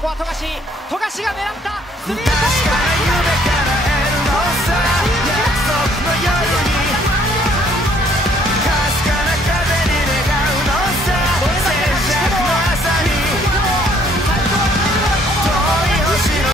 こは富樫富樫が狙った。